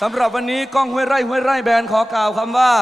สำหรับวันนี้กล้องห้วยไร่ห้วยไร่แบรนด์ขอกล่าวคำว่า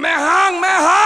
แม่ห้างแม่ห้าง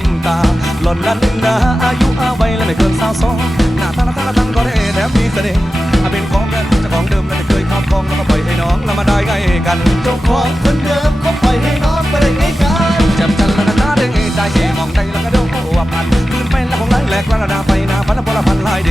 ต็มตาหล่อนนั้นนะอายุอาวัยแล้วไม่เกินสาวสองหน้าตาละตาละตังก็ได้แถมมีเสน่ห์อาเป็นของเดิมเจ้าของเดิมแล้วไม่เคยครอบครองแล้วก็ปล่อยให้น้องแล้วมาได้ไงกันเจ้าของคนเดิมเขาปล่อยให้น้องไปได้ไงกันจำจันแล้วก็ตาเด้ไงใจเมองใจแล้วก็โดนว่าพันปืนเป็นแล้วของไล่แหลกระดาไปนาพันพลพันลายเด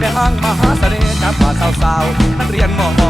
ในห้างมหาเสน่ห์จับว่าสาวๆนักเรียนมอ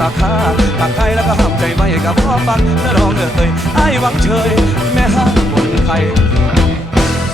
ว่าแล้วก็เป็นตาคาตาใครแล้วก็ห้ามใจไม่กับพ่อฟังเนื้อร้องเอ่ยไอ้วังเฉย แม่ห้างคนไทย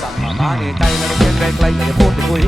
สัมมามาในใจแล้วเพียงไกลไกลอย่าพูดไปคุย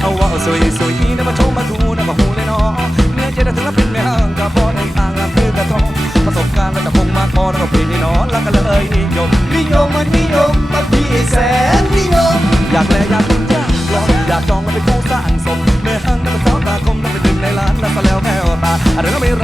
เอาว่าสวยสวยนะมาชมมาดูนะมาหูเลยเนาะเนื้อใจถึงแล้วเป็นแม่ห้างกับพ่อในทางละคือกระทองประสบการณ์แล้วก็คงมาพอแล้วก็ปีนี้นอนแล้วก็เลยยมนิยม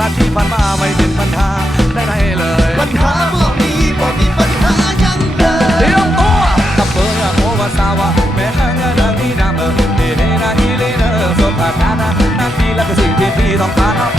รื่องไม่รักที่ผ่านมาไม่เป็นปัญหาได้ได้เลยปัญหาบ่มีบ่มีปัญหายังเลยเตรียมตัวกับเบอร์โอวาซาวะแม่ห้างนาทีดำเออเดเดนาฮีเลเดอร์สมผ่านนานานาทีและก็สิ่งที่พี่ต้องการ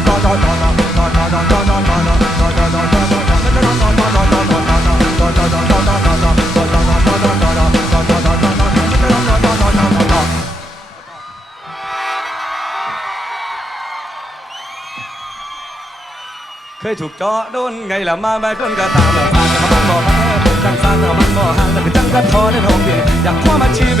เคยถูกเจาะโดนไงล่ะมาไม่คนกระตามแบบ่างกับมันบ่มาจังสางกับมันบ่ห่างแต่ก็จังกัดทอในห้องเดียอยากคว้ามาชีเบ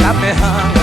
กลับไปห่าง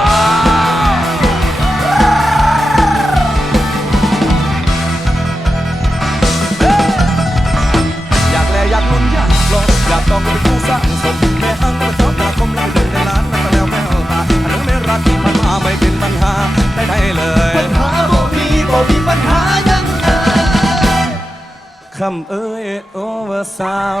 ำเอ้ยโอเวอร์สาว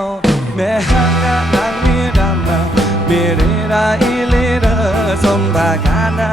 แม่ฮังกะนางมีดำนาเบเรดาอีเลเดอร์สมบาการนา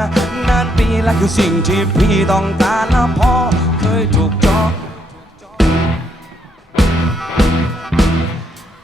นานปีละคือสิ่งที่พี่ต้องการนะพ่อเคยถูกจอง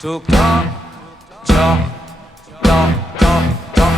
ถูกจองจองจองจองจอง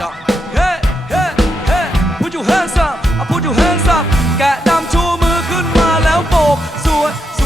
จองเฮ้เฮ้เฮ้ put your hands up I put your hands up แกะดำชูมือขึ้นมาแล้วโบก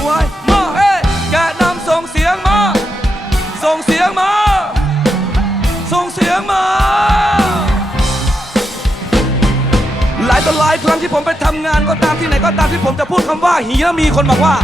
วยมาเฮ้แกะดำส่งเสียงมา ส่งเสียงมา ส่งเสียงมา หลายต่อหลายครั้งที่ผมไปทำงานก็ตามที่ไหนก็ตามที่ผมจะพูดคำว่าหีแล้วมีคนบอกว่า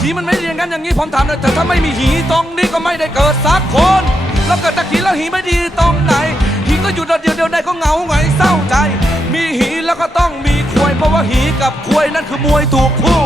หีมันไม่ด้อย่างนั้นอย่างนี้ผมถามเลยแต่ถ้าไม่มีหีตรงนี้ก็ไม่ได้เกิดสักคนแล้วเกิดจากหีแล้วหีไม่ดีตรงไหนหีก็อยู่เดียวเดียวได้ก็เหงาหงอยเศร้าใจ มีหีแล้วก็ต้องมีควยเพราะว่าหีกับควยนั่นคือมวยถูกคู่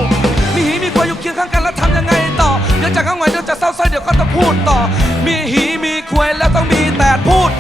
มีหีมีควยอยู่เคียงข้างกันแล้วทำยังไงต่อ เดี๋ยวจะเหงาหงวยเดี๋ยวจะเศร้าใจเดี๋ยวก็ต้องพูดต่อ มีหีมีควยแล้วต้องมีแต่พูด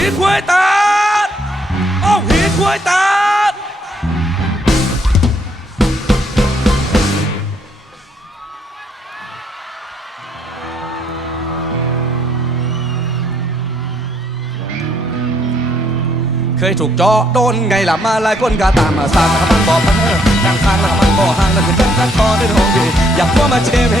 เคยถูกเจาะโดนไงล่ะมาหลายคนกาตามมาสร้างรับมันบอกพันเออดังทางนะครับมันบอกทางแล้วคือจังกันต่ในห้องดีอยากพวมาเชมเฮ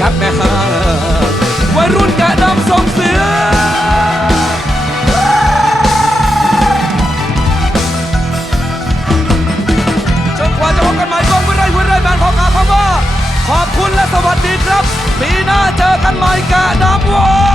กับแม่ฮาวัยรุ่นกะดำส่งเสือจนกว่าจะพบกันใหม่ก็ไม่ได้ไม่ไร้แบนพอกาพว่าขอบคุณและสวัสดีครับ ปีหน้าเจอกันใหม่กะดำวอ